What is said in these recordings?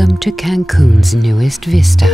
Welcome to Cancun's newest vista.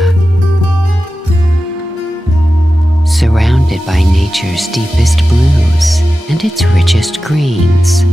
Surrounded by nature's deepest blues and its richest greens.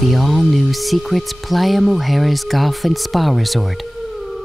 The all new Secrets Playa Mujeres Golf and Spa Resort.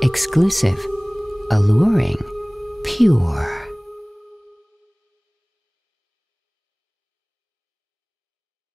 Exclusive, alluring, pure.